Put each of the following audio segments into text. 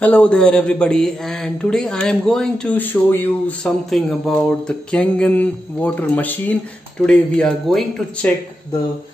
Hello there everybody and today I am going to show you something about the Kangen water machine. Today we are going to check the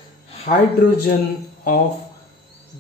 hydrogen of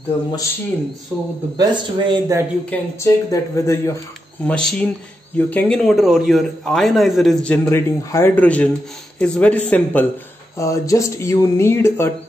the machine. So the best way that you can check that whether your machine your Kangen water or your ionizer is generating hydrogen is very simple. Uh, just you need a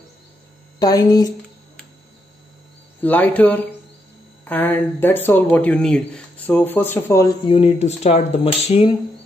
tiny lighter and that's all what you need. So first of all you need to start the machine.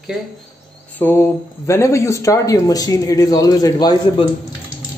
Okay? So whenever you start your machine it is always advisable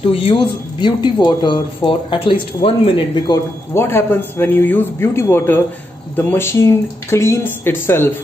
to use beauty water for at least one minute because what happens when you use beauty water the machine cleans itself.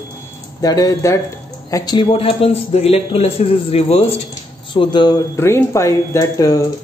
That uh, that actually what happens the electrolysis is reversed. So the drain pipe that uh,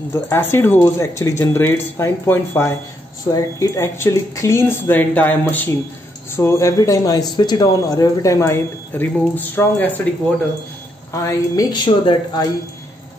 the acid hose actually generates 9.5 so it actually cleans the entire machine. So every time I switch it on or every time I remove strong acidic water I make sure that I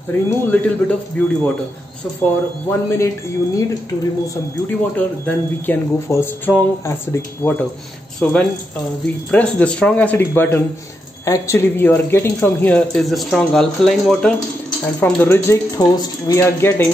remove little bit of beauty water. So for one minute you need to remove some beauty water then we can go for strong acidic water. So when uh, we press the strong acidic button actually we are getting from here is the strong alkaline water and from the reject hose we are getting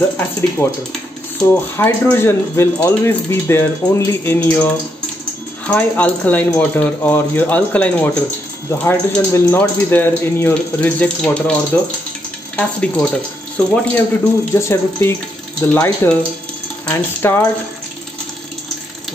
the acidic water so hydrogen will always be there only in your high alkaline water or your alkaline water. The hydrogen will not be there in your reject water or the acidic water. So what you have to do just have to take the lighter and start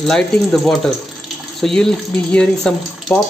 lighting the water. So you'll be hearing some pop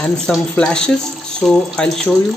and some flashes. So I'll show you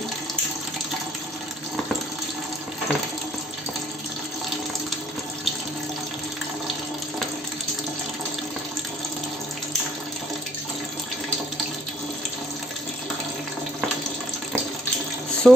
so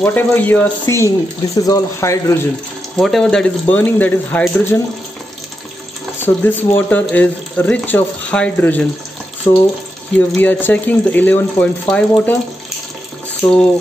whatever you are seeing this is all hydrogen. Whatever that is burning that is hydrogen. So this water is rich of hydrogen. So here we are checking the 11.5 water. So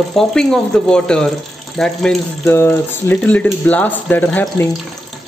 the popping of the water that means the little little blasts that are happening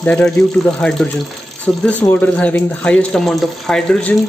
that are due to the hydrogen. So this water is having the highest amount of hydrogen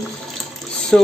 so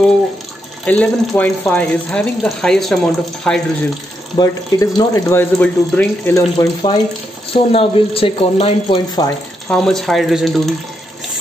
11.5 is having the highest amount of hydrogen but it is not advisable to drink 11.5 so now we'll check on 9.5 how much hydrogen do we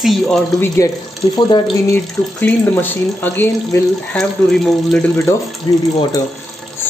see or do we get? Before that we need to clean the machine. Again we'll have to remove little bit of beauty water.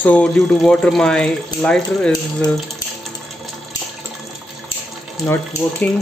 So due to water my lighter is uh, not working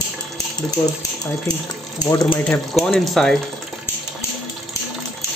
because I think water might have gone inside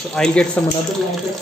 so I'll get some another lighter.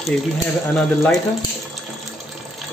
Okay we have another lighter.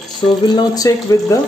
So we'll now check with the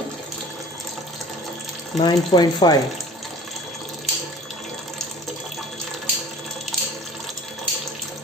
9.5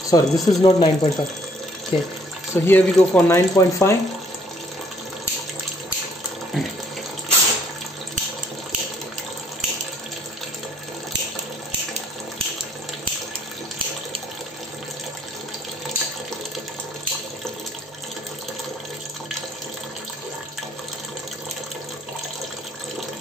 sorry this is not 9.5 okay so here we go for 9.5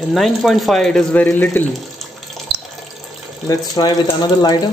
and 9.5 it is very little. Let's try with another lighter.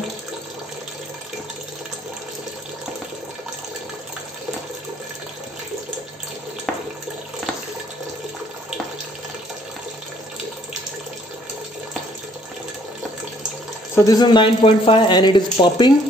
So this is 9.5 and it is popping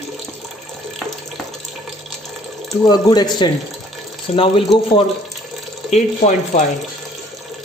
to a good extent. So now we'll go for 8.5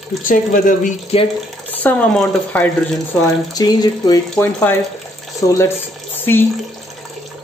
to check whether we get some amount of hydrogen. So I'll change it to 8.5 so let's see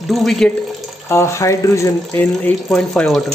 do we get a hydrogen in 8.5 water?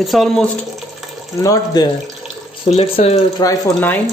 It's almost not there. So let's uh, try for 9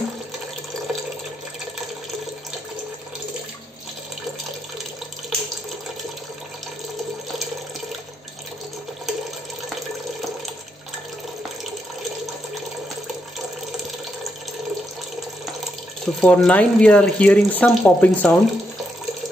so for 9 we are hearing some popping sound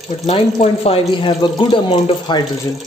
but 9.5 we have a good amount of hydrogen.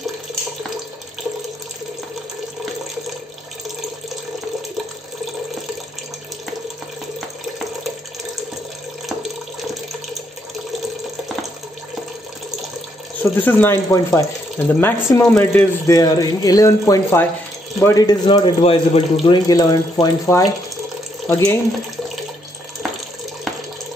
So this is 9.5 and the maximum it is there in 11.5 but it is not advisable to drink 11.5 again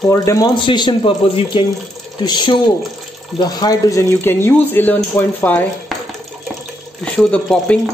for demonstration purpose you can to show the hydrogen you can use 11.5 to show the popping.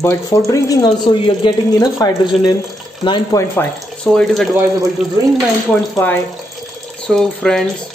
But for drinking also you are getting enough hydrogen in 9.5 so it is advisable to drink 9.5 so friends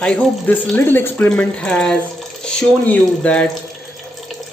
I hope this little experiment has shown you that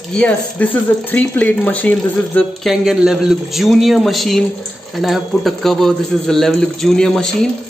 yes this is a three plate machine. This is the Kangen Leveluk Junior machine. And I have put a cover. This is the Leveluk Junior machine.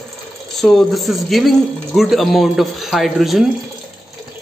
So this is giving good amount of hydrogen.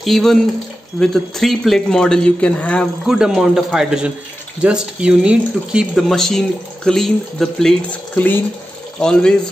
Even with a three plate model you can have good amount of hydrogen. Just you need to keep the machine clean the plates clean. Always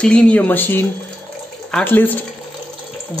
clean your machine. At least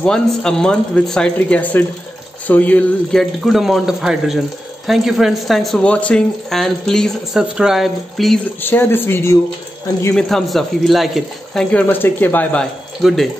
once a month with citric acid so you'll get good amount of hydrogen. Thank you friends. Thanks for watching. And please subscribe. Please share this video and give me a thumbs up if you like it. Thank you very much. Take care. Bye bye good day